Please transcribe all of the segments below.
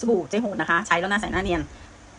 สบู่เจ๊โหดนะคะ ใช้แล้วหน้าใสหน้าเนียน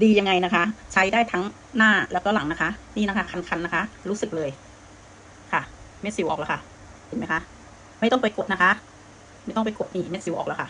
ดียังไงนะคะ ใช้ได้ทั้งหน้าแล้วก็หลังนะคะ นี่นะคะ คันๆนะคะ รู้สึกเลยค่ะ เม็ดสิวออกแล้วค่ะ เห็นไหมคะ ไม่ต้องไปกดนะคะ ไม่ต้องไปกดนี่เม็ดสิวออกแล้วค่ะ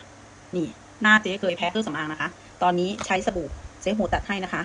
นี่ หน้าเจ๊เคยแพ้เครื่องสำอางนะคะ ตอนนี้ใช้สบู่เจ๊โหดตัดให้นะคะ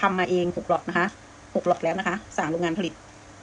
ทำมาเองหกหลอดนะคะหกหลอดแล้วนะคะ สั่งโรงงานผลิต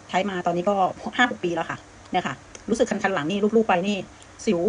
ใช้มาตอนนี้ก็ห้าหกปีแล้วค่ะ เนี่ยค่ะ รู้สึกคันๆหลังนี่รูปๆไปนี่ สิว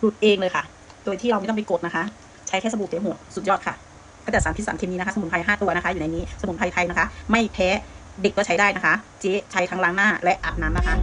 หลุดเองเลยค่ะ โดยที่เราไม่ต้องไปกดนะคะ ใช้แค่สบู่เจ๊โหดสุดยอดค่ะก็จัดสารพิษสารเคมีนะคะ สมุนไพร5ตัวนะคะ อยู่ในนี้สมุนไพรไทยนะคะ ไม่แพ้เด็กก็ใช้ได้นะคะเจ๊ใช้ทั้งล้างหน้าและอาบน้ำนะคะ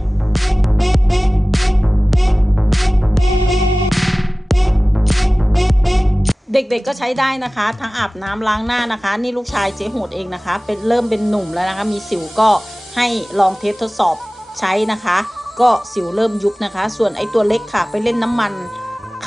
เด็กๆก็ใช้ได้นะคะ ทั้งอาบน้ำล้างหน้านะคะ นี่ลูกชายเจ๊โหดเองนะคะ เป็นเริ่มเป็นหนุ่มแล้วนะคะ มีสิวก็ให้ลองเทสทดสอบใช้นะคะ ก็สิวเริ่มยุบนะคะ ส่วนไอ้ตัวเล็กค่ะ ไปเล่นน้ำมัน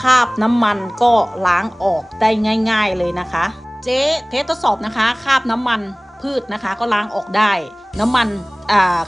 คราบน้ำมันก็ล้างออกได้ง่าย ๆเลยนะคะ เจ๊เทสทดสอบนะคะคราบน้ำมันพืชนะคะก็ล้างออกได้ น้ำมัน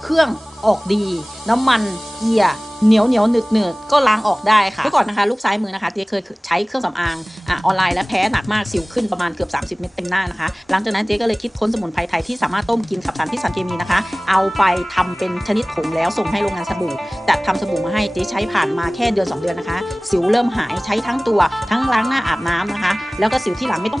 เครื่องออกดี น้ำมันเกียร์ เหนียวเหนียวหนึกหนึกก็ล้างออกได้ค่ะเมื่อก่อนนะคะลูกซ้ายมือนะคะเจ๊เคยใช้เครื่องสำอางอ่าออนไลน์และแพ้หนักมากสิวขึ้นประมาณเกือบ 30 เม็ดเต็มหน้านะคะ หลังจากนั้นเจ๊ก็เลยคิดค้นสมุนไพรไทยที่สามารถต้มกินขับสารพิษสารเคมีนะคะ เอาไปทำเป็นชนิดผงแล้วส่งให้โรงงานสบู่จัดทำสบู่มาให้เจ๊ใช้ผ่านมาแค่เดือน 2 เดือนนะคะ สิวเริ่มหายใช้ทั้งตัวทั้งล้างหน้าอาบน้ำนะคะ แล้วก็สิวที่หลังไม่ต้อง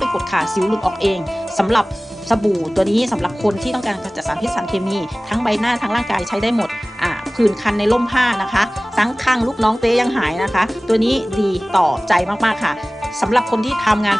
ไปกดขาสิวหลุดออกเองสำหรับสบู่ตัวนี้สำหรับคนที่ต้องการกำจัดสารพิษสารเคมี ทั้งใบหน้าทั้งร่างกายใช้ได้หมดอ่า ผื่นคันในร่มผ้านะคะทั้งคังลูกน้องเต้ยังหายนะคะ ตัวนี้ดีต่อใจมากๆค่ะสำหรับคนที่ทำงาน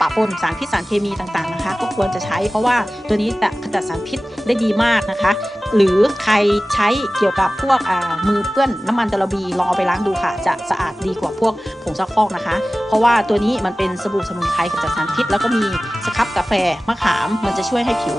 ปะปนสารพิษสารเคมีต่างๆนะคะ ก็ควรจะใช้เพราะว่าตัวนี้จะขจัดสารพิษได้ดีมากนะคะ หรือใครใช้เกี่ยวกับพวกมือเปื้อนน้ำมันจระบีลองเอาไปล้างดูค่ะ จะสะอาดดีกว่าพวกผงซักฟอกนะคะ เพราะว่าตัวนี้มันเป็นสบู่สมุนไพรขจัดสารพิษ แล้วก็มีสครับกาแฟมะขาม มันจะช่วยให้ผิว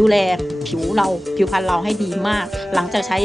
ดูแลผิวเราผิวพรรณเราให้ดีมาก หลังจากใช้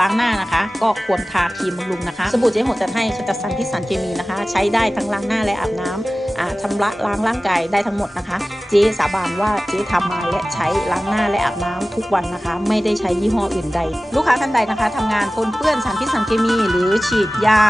ล้างหน้านะคะ ก็ควรทาครีมบำรุงนะคะสบู่เจ๊หมดจะให้ขจัดสารพิษสารเคมีนะคะ ใช้ได้ทั้งล้างหน้าและอาบน้ำอ่า ชำระล้างร่างกายได้ทั้งหมดนะคะ เจ๊สาบานว่าเจ๊ทำมาและใช้ล้างหน้าและอาบน้ำทุกวันนะคะ ไม่ได้ใช้ยี่ห้ออื่นใด ลูกค้าท่านใดนะคะทำงานปนเปื้อนสารพิษสารเคมี หรือฉีดยา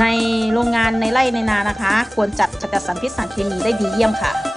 ในโรงงานในไร่ในนานะคะ ควรจัดขจัดสารพิษสารเคมีได้ดีเยี่ยมค่ะ